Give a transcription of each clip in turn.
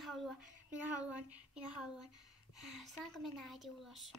haluan, minä haluan. Saanko mennä äiti ulos?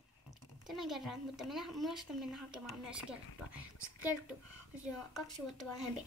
Tämän kerran, mutta minä muistan mennä hakemaan myös Kerttua, koska Kerttu on jo kaksi vuotta vanhempi.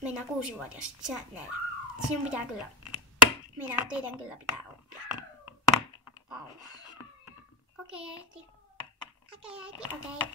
Minä kuusivuotias. Se, ne, sinun pitää kyllä, minä teidän kyllä pitää oppia. Au. Okei okay, äiti. Okei okay, äiti, okei. Okay.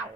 Au.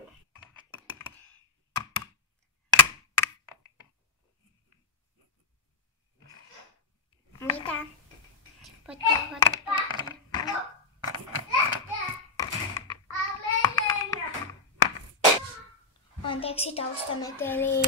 Anteeksi taustameteli.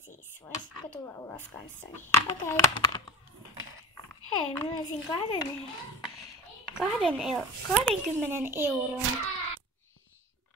Siis, voisitko tulla ulos kanssani? Okei. Okay. Hei, mä löysin kahden, kahden eu, 20 euron.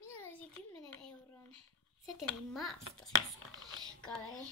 Minä löysin 10 euron setelin maasta, siis kaveri.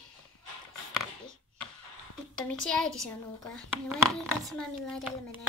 Mutta miksi äiti se on ulkona? Minä voin kyllä katsomaan millä edellä menee.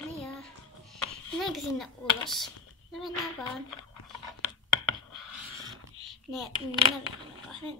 No joo. Mennäänkö sinne ulos? No mennään vaan. Ne, minä menen kahden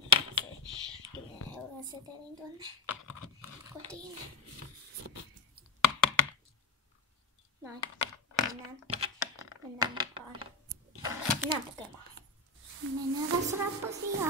10 euron setelin tuonne kotiin. Noin. Mennään. Mennään mukaan. Mennään pukemaan. Mennään tässä rappasia.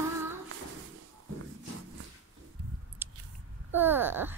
饿。